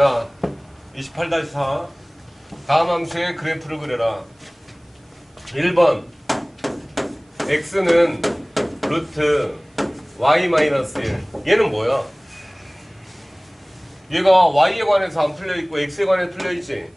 자, 28-4 다음 함수의 그래프를 그려라. 1번 x는 루트 y-1 얘는 뭐야? 얘가 y에 관해서 안 풀려 있고 x에 관해서 풀려 있지.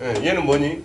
예, 얘는 뭐니?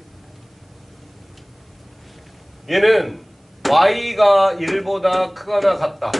얘는 y가 1보다 크거나 같다.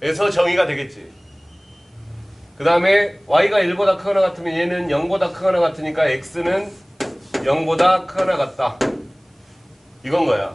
에서 정의가 되겠지. 그 다음에 y가 1보다 크거나 같으면 얘는 0보다 크거나 같으니까 x는 0보다 크거나 같다. 이건 거야.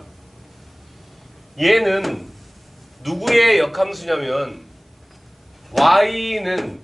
얘는 누구의 역함수냐면 y는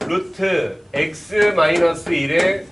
루트 x-1의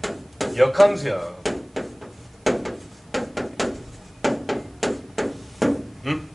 역함수야. 응?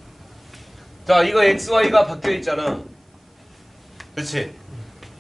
자, 이거 xy가 바뀌어 있잖아. 그렇지?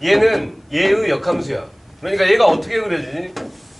얘는 얘의 역함수야. 그러니까 얘가 어떻게 그려지니?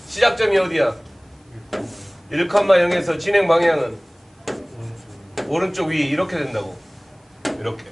시작점이 어디야? 1,0에서 진행 방향은 오른쪽 위 이렇게 된다고. 이렇게.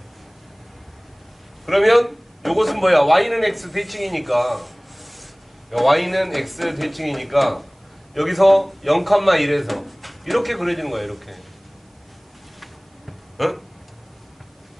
그러면 요것은 뭐야? y는 x 대칭이니까 y는 x 대칭이니까 여기서 0,1에서 이렇게 그려지는 거야. 이렇게. 응?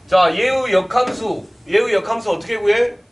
자, 얘의 역함수. 얘의 역함수 어떻게 구해?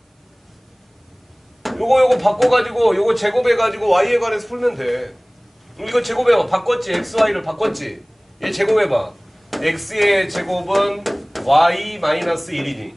요거 요거 바꿔가지고 요거 제곱해가지고 y에 관해서 풀면 돼. 이거 제곱해봐. 바꿨지. xy를 바꿨지. 얘 제곱해봐. x의 제곱은 y 마이너스 1이니.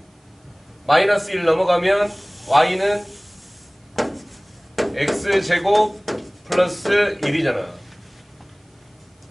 마이너스 1 넘어가면 y는 x 제곱 플러스 1이잖아.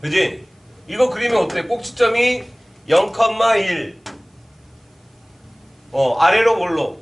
그지? 이거 그리면 어때? 꼭지점이 0,1 어 아래로 볼록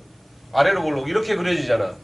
아래로 볼록 이렇게 그려지잖아.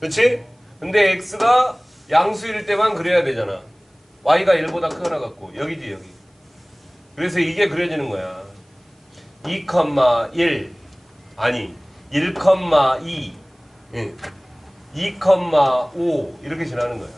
그치? 근데 x가 양수일 때만 그려야 되잖아. y가 1보다 크거나 같고 여기지 여기. 그래서 이게 그려지는 거야. 2,1 아니 1,2 예. 2,5 이렇게 지나는 거야.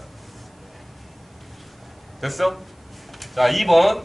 됐어? 자 2번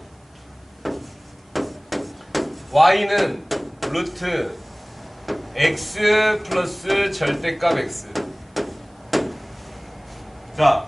y는 루트 x 플러스 절대값 x 자,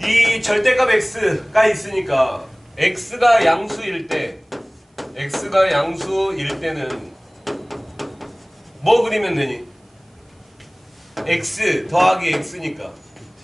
이 절대값 x가 있으니까 x가 양수일 때 x가 양수일 때는 뭐 그리면 되니? x 더하기 x니까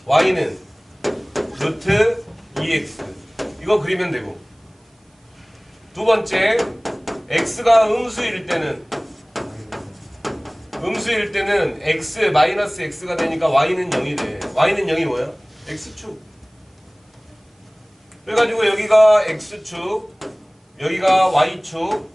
y는 루트 2x 이거 그리면 되고 두 번째 x가 음수일 때는 음수일 때는 x 마이너스 x가 되니까 y는 0이 돼. y는 0이 뭐야? x축. 그래가지고 여기가 x축, 여기가 y축,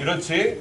이렇지.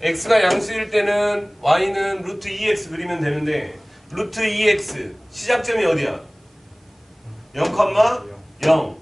x가 양수일 때는 y는 루트 2x 그리면 되는데 루트 2x 시작점이 어디야? 0,0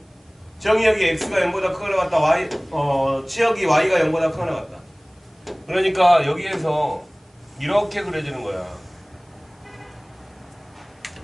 정의역이 x가 0보다 크거나 같다 y 어 치역이 y가 0보다 크거나 같다. 그러니까 여기에서 이렇게 그려지는 거야.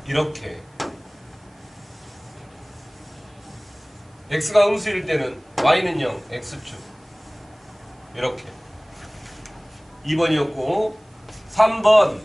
이렇게. x가 음수일 때는 y는 0, x축. 이렇게. 2번이었고 3번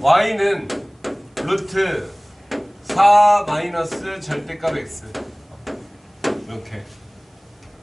y는 루트 4 마이너스 절대값 x. 이렇게.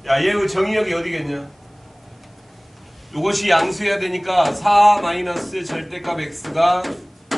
야, 얘의 정의역이 어디겠냐? 이것이 양수해야 되니까 4 마이너스 절대값 x가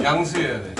양수해야 돼.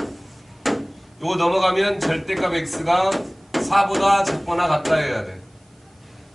요거 넘어가면 절대값 x가 4보다 작거나 같다 해야 돼.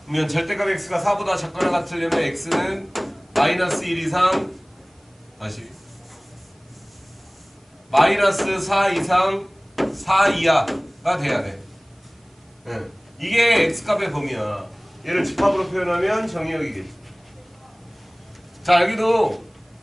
그러면 절대값 x가 4보다 작거나 같으려면 x는 마이너스 1 이상 다시 마이너스 4 이상 4 이하가 돼야 돼. 예. 이게 x값의 범위야. 얘를 집합으로 표현하면 정의역이겠지. 자 여기도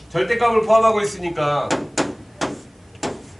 절대값을 포함하고 있으니까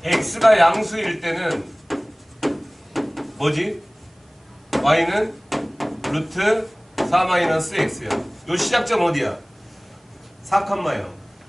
x가 양수일 때는 뭐지? y는 루트 4 마이너스 x야. 요 시작점 어디야? 4칸마요.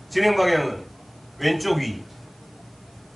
진행 방향은 왼쪽 위.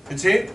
그치?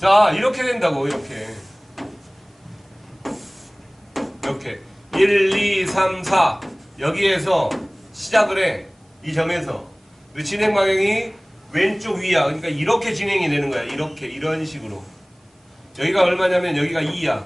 자 이렇게 된다고 이렇게 이렇게 1, 2, 3, 4 여기에서 시작을 해. 이 점에서 그 진행 방향이 왼쪽 위야. 그러니까 이렇게 진행이 되는 거야. 이렇게 이런 식으로. 여기가 얼마냐면 여기가 2야.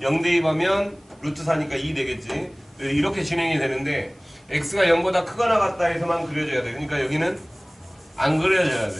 0 대입하면 루트 4니까 2 되겠지. 이렇게 진행이 되는데 x가 0보다 크거나 같다 해서만 그려줘야 돼. 그러니까 여기는 안 그려져야 돼.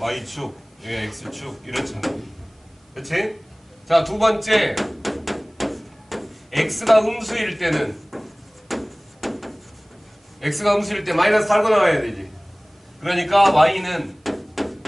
y축, 여기 x축 이렇잖아. 그렇지? 자, 두 번째. x가 음수일 때는 x가 음수일 때 마이너스 달고 나와야 되지. 그러니까 y는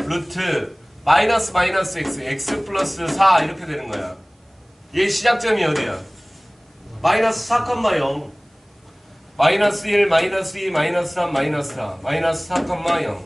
루트 마이너스 마이너스 x, x 플러스 4 이렇게 되는 거야. 얘 시작점이 어디야? 마이너스 4,0 마이너스 1, 마이너스 2, 마이너스 3, 마이너스 4 마이너스 4,0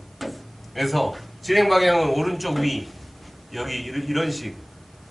그래서 진행 방향은 오른쪽 위 여기 이런 식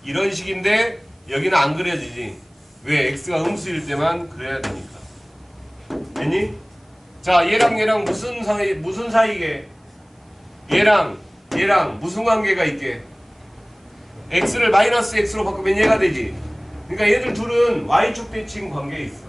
이런 식인데 여기는 안 그려지지 왜 x가 음수일 때만 그려야 되니까 됐니? 자 얘랑 얘랑 무슨 사이 무슨 사이게? 얘랑 얘랑 무슨 관계가 있게? x를 마이너스 x로 바꾸면 얘가 되지. 그러니까 얘들 둘은 y축 대칭 관계에 있어.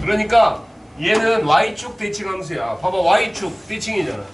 그러니까 얘는 y축 대칭 함수야. 봐봐 y축 대칭이잖아.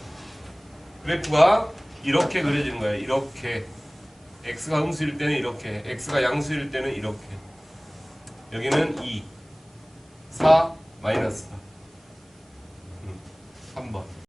그래프가 이렇게 그려지는 거야. 이렇게. x가 음수일 때는 이렇게 x가 양수일 때는 이렇게. 여기는 2 4 마이너스 4 3번